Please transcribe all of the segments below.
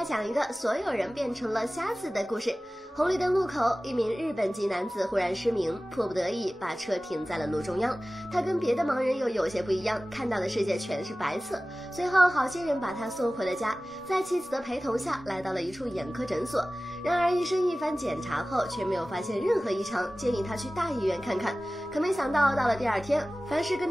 家讲一个所有人变成了瞎子的故事。红绿灯路口，一名日本籍男子忽然失明，迫不得已把车停在了路中央。他跟别的盲人又有些不一样，看到的世界全是白色。随后，好心人把他送回了家，在妻子的陪同下来到了一处眼科诊所。然而，医生一番检查后却没有发现任何异常，建议他去大医院看看。可没想到，到了第二天，凡是跟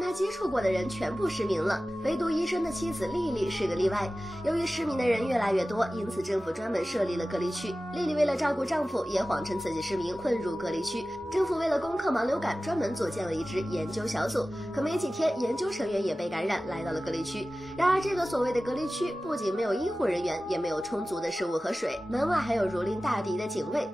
他接触过的人全部失明了，唯独医生的妻子丽丽是个例外。由于失明的人越来越多，因此政府专门设立了隔离区。丽丽为了照顾丈夫，也谎称自己失明，混入隔离区。政府为了攻克盲流感，专门组建了一支研究小组。可没几天，研究成员也被感染，来到了隔离区。然而，这个所谓的隔离区不仅没有医护人员，也没有充足的食物和水，门外还有如临大敌的警卫，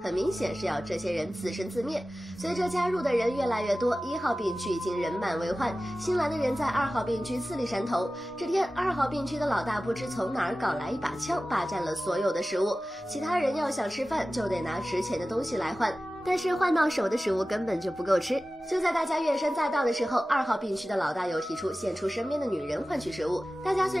很明显是要这些人自生自灭。随着加入的人越来越多，一号病区已经人满为患。新来的人在二号病区自立山头。这天，二号病区的老大不知从哪儿搞来一把枪，霸占了所有的食物。其他人要想吃饭，就得拿值钱的东西来换。但是换到手的食物根本就不够吃。就在大家怨声载道的时候，二号病区的老大又提出献出身边的女人换取食物。大家虽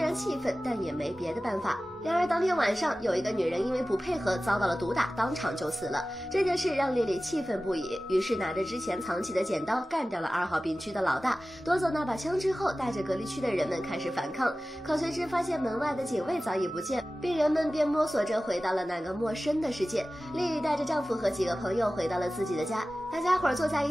然气愤，但也没别的办法。然而当天晚上，有一个女人因为不配合遭到了毒打，当场就死了。这件事让丽丽气愤不已，于是拿着之前藏起的剪刀干掉了二号病区的老大，夺走那把枪之后，带着隔离区的人们开始反抗。可随之发现门外的警卫早已不见，病人们便摸索着回到了那个陌生的世界。丽丽带着丈夫和几个朋友回到到了自己的家，大家伙儿坐在一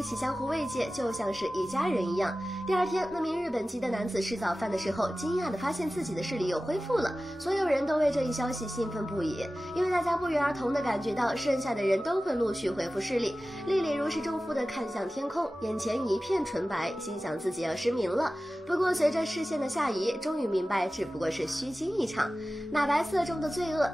起相互慰藉，就像是一家人一样。第二天，那名日本籍的男子吃早饭的时候，惊讶地发现自己的视力又恢复了，所有人都为这一消息兴奋不已，因为大家不约而同地感觉到剩下的人都会陆续恢复视力。丽丽如释重负地看向天空，眼前一片纯白，心想自己要失明了。不过随着视线的下移，终于明白只不过是虚惊一场。奶白色中的罪恶，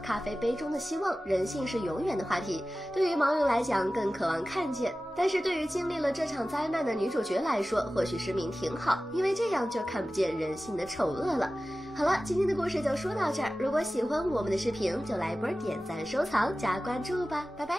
咖啡杯中的希望，人性是永远的话题。对于盲人来讲，更渴望看见；但是对于经历了这场灾难的女主角来说，或许失明挺好，因为这样就看不见人性的丑恶了。好了，今天的故事就说到这儿。如果喜欢我们的视频，就来一波点赞、收藏、加关注吧，拜拜。